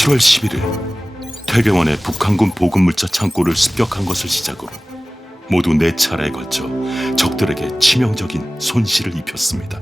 7월 11일 퇴계원의 북한군 보급물자 창고를 습격한 것을 시작으로 모두 네 차례에 걸쳐 적들에게 치명적인 손실을 입혔습니다.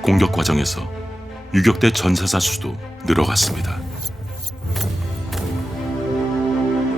공격 과정에서 유격대 전사자 수도 늘어갔습니다.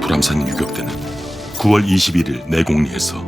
불암산 유격대는 9월 21일 내곡리에서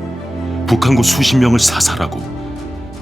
북한군 수십 명을 사살하고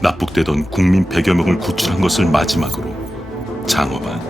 납북되던 국민 100여 명을 구출한 것을 마지막으로 장엄한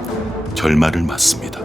결말을 맞습니다.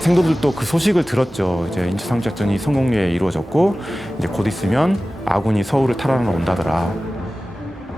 생도들도 그 소식을 들었죠. 이제 인천상작전이 성공리에 이루어졌고 이제 곧 있으면 아군이 서울을 탈환하러 온다더라.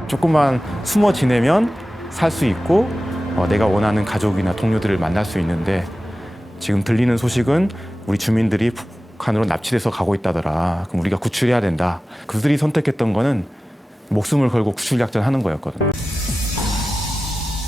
조금만 숨어 지내면 살 수 있고 어, 내가 원하는 가족이나 동료들을 만날 수 있는데 지금 들리는 소식은 우리 주민들이 북한으로 납치돼서 가고 있다더라. 그럼 우리가 구출해야 된다. 그들이 선택했던 거는 목숨을 걸고 구출 작전 하는 거였거든요.